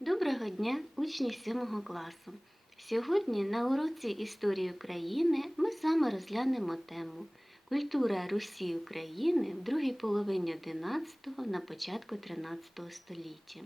Доброго дня, учні 7 класу. Сьогодні на уроці історії України ми з вами розглянемо тему Культура Русі України в другій половині 11-го на початку 13 століття.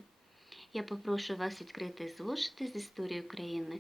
Я попрошу вас відкрити зошити з історії України,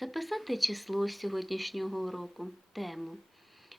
записати число сьогоднішнього уроку, тему,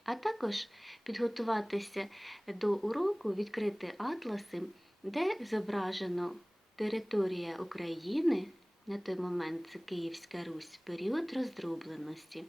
а також підготуватися до уроку, відкрити атласи, де зображено Територія України на той момент це Київська Русь, період роздробленості.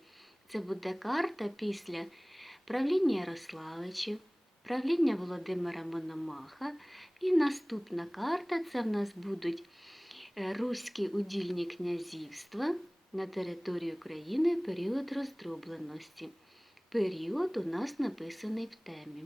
Це буде карта після правління Ярославичів, правління Володимира Мономаха. І наступна карта це в нас будуть е, руські удільні князівства на території України період роздробленості. Період у нас написаний в темі.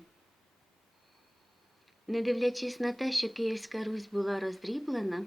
Не дивлячись на те, що Київська Русь була роздріблена,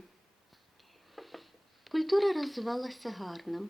культура розвивалася гарно.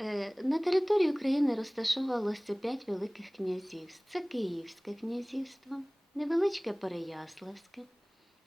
Е, На території України розташовувалося п'ять великих князівств. Це Київське князівство, Невеличке Переяславське,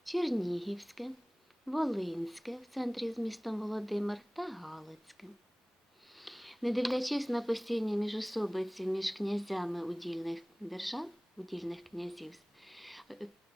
Чернігівське, Волинське в центрі з містом Володимир та Галицьке. Не дивлячись на постійні міжособиці між князями удільних держав, удільних князівств,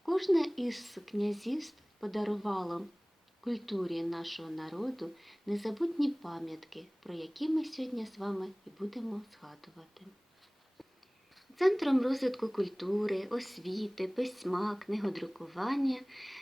Кожне із князівств подарувало культурі нашого народу незабутні пам'ятки, про які ми сьогодні з вами і будемо згадувати. Центром розвитку культури, освіти, письма, книгодрукування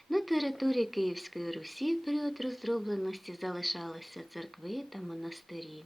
на території Київської Русі в період роздробленості залишалися церкви та монастирі.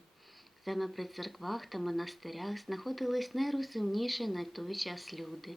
Саме при церквах та монастирях знаходились найрозумніші на той час люди.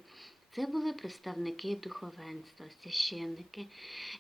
Це були представники духовенства, священники,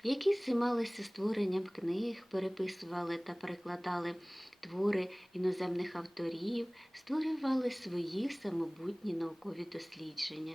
які займалися створенням книг, переписували та перекладали твори іноземних авторів, створювали свої самобутні наукові дослідження.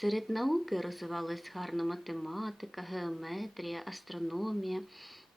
Серед науки розвивалась гарно математика, геометрія, астрономія,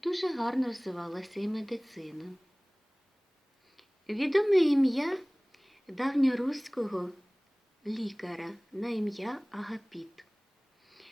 дуже гарно розвивалася і медицина. Відоме ім'я давньоруського лікаря на ім'я Агапіт.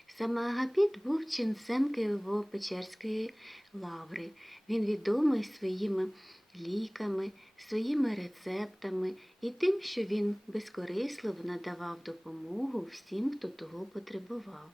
Саме Агапіт був ченцем Києво-Печерської лаври. Він відомий своїми ліками, своїми рецептами і тим, що він безкорисливо надавав допомогу всім, хто того потребував.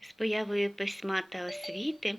З появою письма та освіти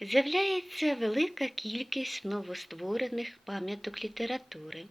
з'являється велика кількість новостворених пам'яток літератури.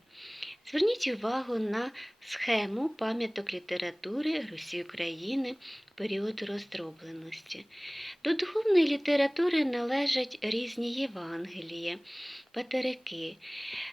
Зверніть увагу на схему пам'яток літератури Русі України періоду роздробленості. До духовної літератури належать різні Євангелії, патерики.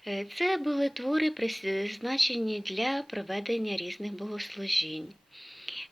Е, Це були твори, призначені для проведення різних богослужінь.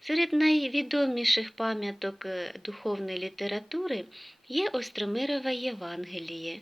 Серед найвідоміших пам'яток е, духовної літератури є Остромирове Євангеліє.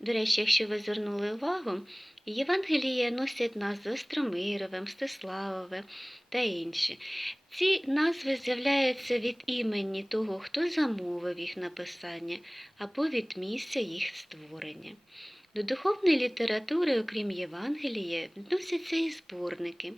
До речі, якщо ви звернули увагу, Євангелія носять назви Остромирове, Мстиславове та інші. Ці назви з'являються від імені того, хто замовив їх написання, або від місця їх створення. До духовної літератури, окрім Євангелія, відносяться і зборники.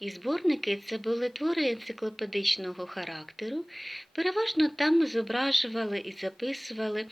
І зборники це були твори енциклопедичного характеру. Переважно там зображували і записували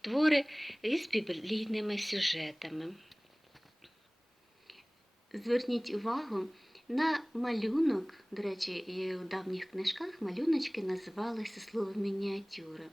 твори із біблійними сюжетами. Зверніть увагу на малюнок, до речі, у давніх книжках малюночки називалися словом мініатюра.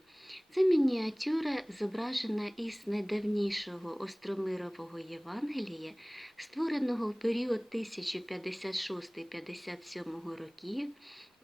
Це мініатюра зображена із найдавнішого Остромирового Євангелія, створеного в період 1056-57 років,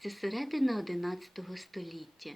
це середина XI століття.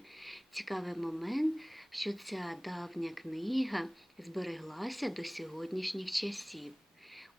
Цікавий момент, що ця давня книга збереглася до сьогоднішніх часів.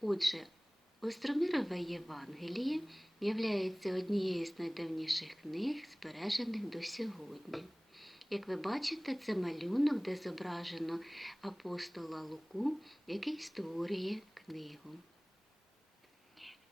Отже, Остромирове Євангеліє являється однією з найдавніших книг, збережених до сьогодні. Як ви бачите, це малюнок, де зображено апостола Луку, який створює книгу.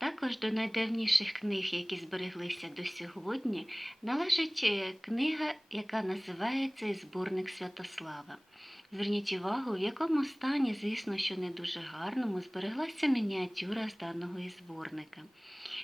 Також до найдавніших книг, які збереглися до сьогодні, належить е, книга, яка називається Зборник Святослава. Зверніть увагу, в якому стані, звісно, що не дуже гарному, збереглася мініатюра з даного із зборника.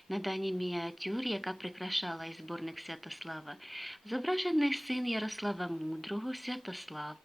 На даній мініатюрі, яка прикрашала із зборник Святослава, зображений син Ярослава Мудрого Святослав,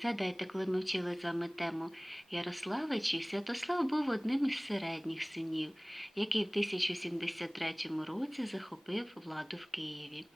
Згадайте, коли ми вчили з вами тему Ярославичів, Святослав був одним із середніх синів, який в 1073 році захопив владу в Києві.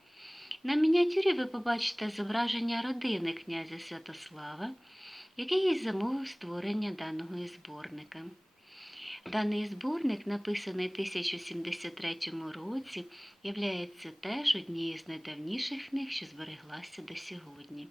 На мініатюрі ви побачите зображення родини князя Святослава, який і замовив створення даного зборника. Даний зборник, написаний в 1073 році, являється теж однією з найдавніших книг, що збереглася до сьогодні.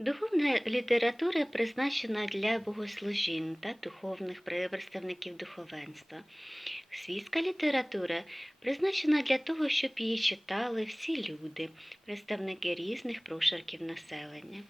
Духовна література призначена для богослужінь та духовних представників духовенства. Світська література призначена для того, щоб її читали всі люди, представники різних прошарків населення.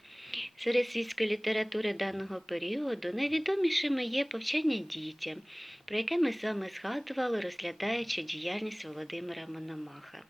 Серед світської літератури даного періоду найвідомішими є повчання дітям, про яке ми з вами згадували, розглядаючи діяльність Володимира Мономаха.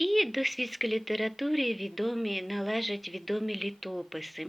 І до світської літератури відомі належать відомі літописи.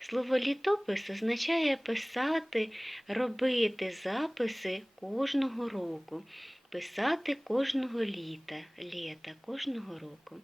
Слово літопис означає писати, робити записи кожного року, писати кожного літа, літа кожного року.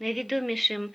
Найвідомішим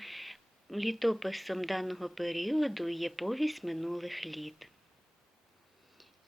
літописом даного періоду є повість минулих літ.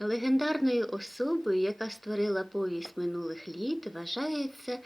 Легендарною особою, яка створила повість минулих літ, вважається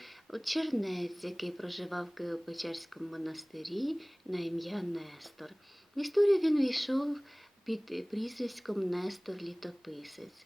чернець, який проживав в Києво-Печерському монастирі на ім'я Нестор. В історію він війшов під прізвиськом Нестор Літописець.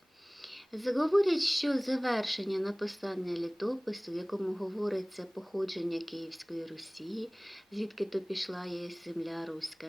Говорять, що завершення написання літопису, в якому говориться походження Київської Русі, звідки то пішла є земля Руська,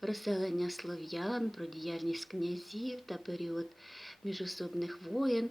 розселення слов'ян, про діяльність князів та період міжособних воєн.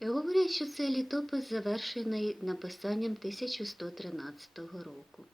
Говорять, що цей літопис завершений написанням 1113 року.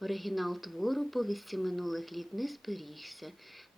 Оригінал твору повісті минулих літ не зберігся.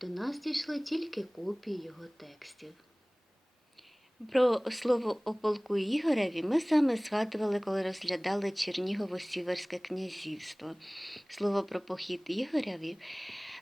До нас дійшли тільки копії його текстів. Про слово о полку Ігореві ми саме згадували, коли розглядали Чернігово-Сіверське князівство. Слово про похід Ігореві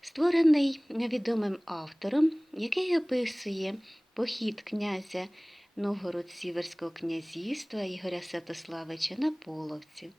створений невідомим автором, який описує похід князя Новгород-Сіверського князівства Ігоря Святославича на Половці.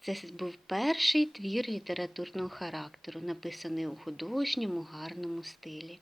Це був перший твір літературного характеру, написаний у художньому гарному стилі.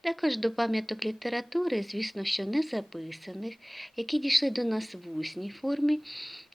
Також до пам'яток літератури, звісно, що не записаних, які дійшли до нас в усній формі,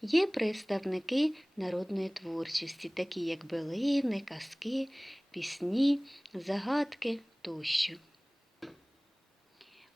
є представники народної творчості, такі як билини, казки, пісні, загадки тощо.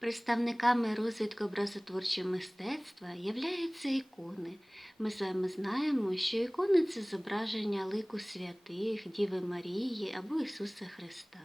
Представниками розвитку образотворчого мистецтва являються ікони. Ми з вами знаємо, що ікони це зображення лику святих, Діви Марії або Ісуса Христа.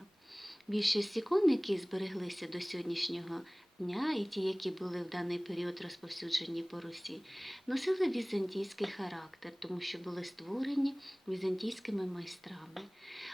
Більшість ікон, які збереглися до сьогоднішнього дня, і ті, які були в даний період розповсюджені по Русі, носили візантійський характер, тому що були створені візантійськими майстрами.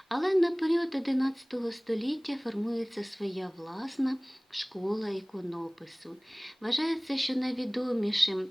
Але на період XI століття формується своя власна школа іконопису. Вважається, що найвідомішим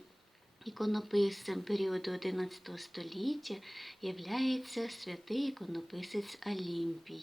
іконописцем періоду XI століття являється святий іконописець Алімпій.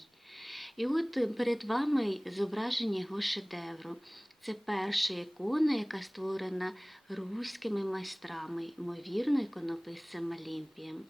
І от перед вами зображення його шедевру. Це перша ікона, яка створена руськими майстрами, ймовірно, іконописцем Олімпієм.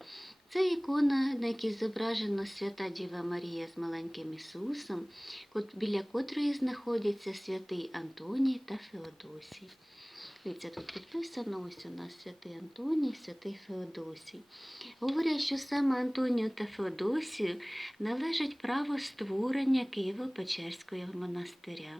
Це ікона, на якій зображено свята Діва Марія з маленьким Ісусом, біля котрої знаходяться святий Антоній та Феодосій. Дивіться, тут підписано ось у нас святий Антоній, святий Феодосій. Говорять, що саме Антонію та Феодосію належить право створення Києво-Печерського монастиря.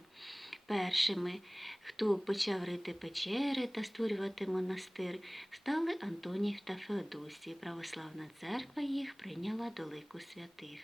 Першими, хто почав рити печери та створювати монастир, стали Антоній та Феодосій. Православна церква їх прийняла до лику святих.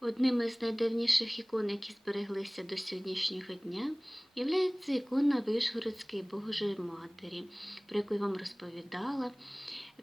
Одним із найдавніших ікон, які збереглися до сьогоднішнього дня, є ікона Вишгородської Божої Матері, про яку я вам розповідала,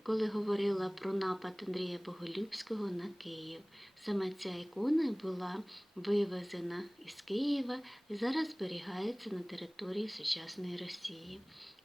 коли говорила про напад Андрія Боголюбського на Київ. Саме ця ікона була вивезена із Києва і зараз зберігається на території сучасної Росії.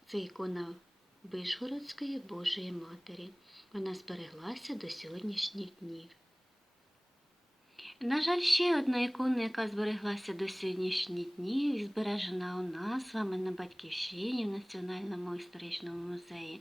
Це ікона Вишгородської Божої Матері. Вона збереглася до сьогоднішніх днів. На жаль, ще одна ікона, яка збереглася до сьогоднішніх днів і збережена у нас з вами на Батьківщині в Національному історичному музеї.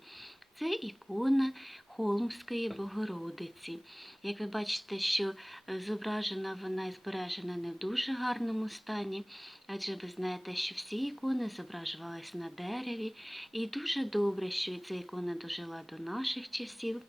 Це ікона Холмської Богородиці. Як ви бачите, що е, зображена вона і збережена не в дуже гарному стані, адже ви знаєте, що всі ікони зображувались на дереві, і дуже добре, що ця ікона дожила до наших часів.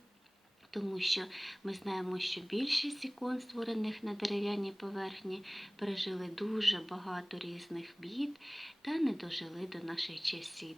Тому що ми знаємо, що більшість ікон, створених на дерев'яній поверхні, пережили дуже багато різних бід та не дожили до наших часів.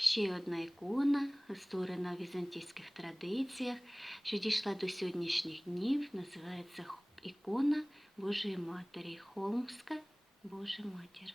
Ще одна ікона, створена в візантійських традиціях, що дійшла до сьогоднішніх днів, називається ікона Божої Матері, Холмська Божа Матір.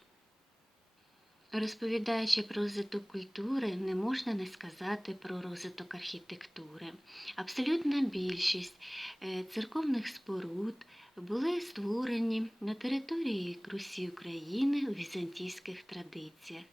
Розповідаючи про розвиток культури, не можна не сказати про розвиток архітектури. Абсолютна більшість церковних споруд були створені на території Русі України у візантійських традиціях.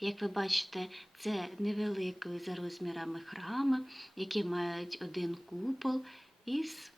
Як ви бачите, це невеликої за розмірами храми, які мають один купол із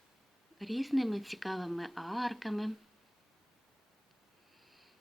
різними цікавими арками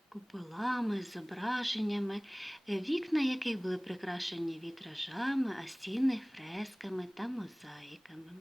куполами, зображеннями, е, вікна яких були прикрашені вітражами, а стіни фресками та мозаїками.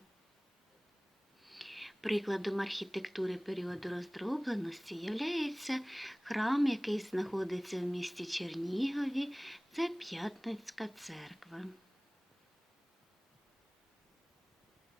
Прикладом архітектури періоду роздробленості являється храм, який знаходиться в місті Чернігові, це П'ятницька церква.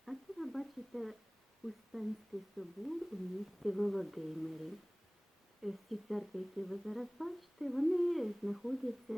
А це ви бачите Успенський собор у місті Володимирі. Е, Всі церкви, які ви зараз бачите, вони знаходяться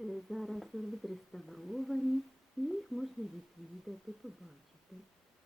е, зараз відреставровані, і їх можна відвідати, побачити.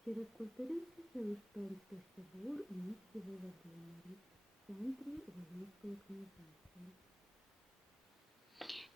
Ще раз повторюся, це Успенський собор у місті Володимирі, в центрі Волинської князівства.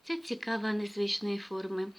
Це цікава незвичної форми.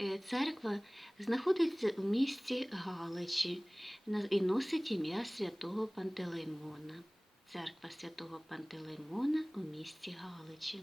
Е, Церква знаходиться у місті Галичі і носить ім'я святого Пантелеймона. Церква святого Пантелеймона у місті Галичі.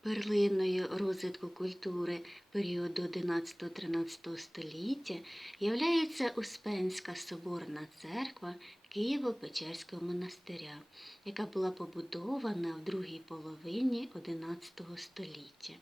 Перлиною розвитку культури періоду 11-13 століття являється Успенська соборна церква Києво-Печерського монастиря, яка була побудована в другій половині XI століття.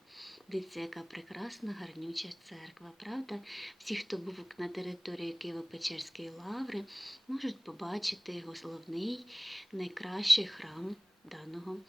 Дивіться, яка прекрасна, гарнюча церква, правда? Всі, хто був на території Києво-Печерської лаври, можуть побачити його головний, найкращий храм даного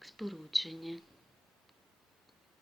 спорудження.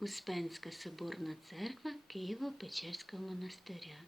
Успенська соборна церква Києво-Печерського монастиря.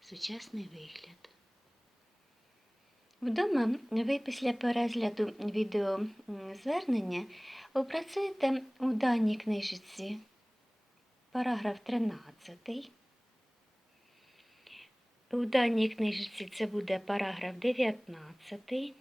Сучасний вигляд. Вдома ви після перегляду відео звернення опрацюєте у даній книжці параграф 13. У даній книжці це буде параграф 19.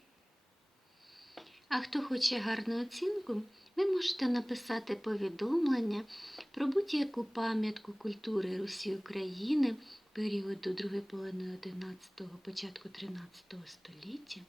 А хто хоче гарну оцінку, ви можете написати повідомлення про будь-яку пам'ятку культури Русі України періоду другої половини 11-го, початку 13 століття,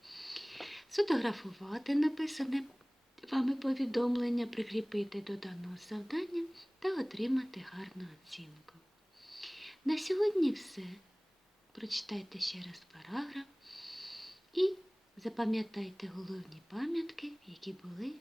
сфотографувати написане вами повідомлення, прикріпити до даного завдання та отримати гарну оцінку. На сьогодні все. Прочитайте ще раз параграф і запам'ятайте головні пам'ятки, які були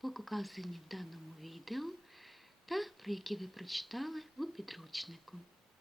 показані в даному відео та про які ви прочитали у підручнику.